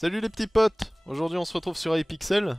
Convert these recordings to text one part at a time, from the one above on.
Salut les petits potes Aujourd'hui on se retrouve sur iPixel.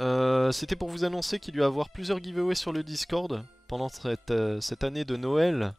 Euh, C'était pour vous annoncer qu'il y avoir plusieurs giveaways sur le Discord pendant cette, euh, année de Noël.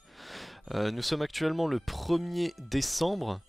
Euh, nous sommes actuellement le 1er décembre.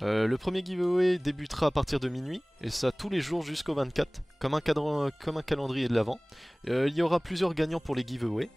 Le premier giveaway débutera à partir de minuit, et ça tous les jours jusqu'au 24, comme un, calendrier de l'avant. Il y aura plusieurs gagnants pour les giveaways.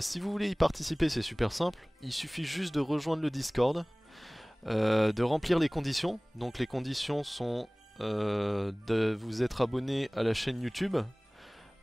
Si vous voulez y participer, c'est super simple. Il suffit juste de rejoindre le Discord, euh, de remplir les conditions. Donc les conditions sont euh, de vous être abonné à la chaîne YouTube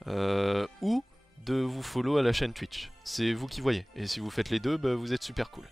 euh, ou de vous follow à la chaîne Twitch. C'est vous qui voyez. Et si vous faites les deux, bah, vous êtes super cool.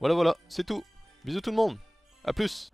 Voilà, voilà, c'est tout. Bisous tout le monde. A plus.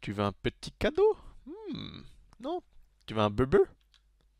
Tu veux un petit cadeau? Hmm, Non. Tu veux un bubble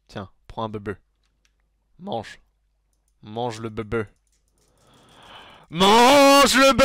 Tiens, prends un bubble. Mange. Mange le bubble. Mange le bubble